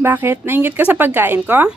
Bakit? Nainggit ka sa pagkain ko?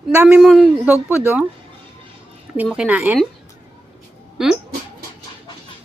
Dami mong dog food, oh. Hindi mo kinain? Hmm?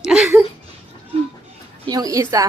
yung isa.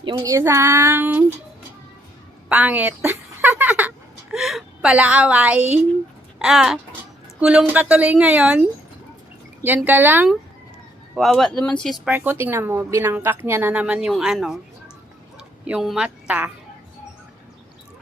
Yung isang pangit. Palaaway. Ah, kulong ka tuloy ngayon. Diyan ka lang. Wawa naman si Sparko. Tingnan mo, binangkak niya na naman yung ano, yung mata.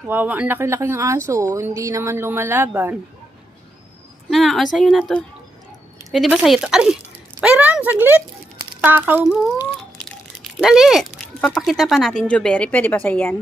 Wawa, ang laki-laki ng aso. Hindi naman lumalaban. Na, o, sa'yo na to. Pwede ba sa'yo to? Aray! Pairan, saglit! Takaw mo. Dali! Papakita pa natin, Joberry. Pwede ba sa'yo yan?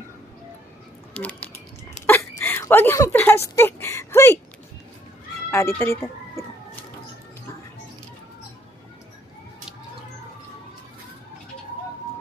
Huwag yung plastic. Huy! Ah, dito, dito. dito.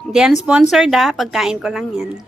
Hindi yan sponsored ah. Pagkain ko lang yan.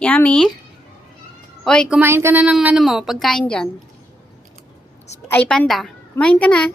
Yummy. Oy, kumain ka na ng ano mo, pagkain dyan. Ay, panda. Kumain ka na.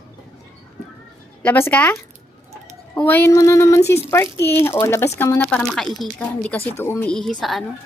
Labas ka? Huwayin mo na naman si Sparky. O, labas ka muna para makaihi ka. Hindi kasi ito umiihi sa ano.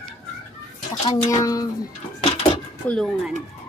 Sa kanyang kulungan.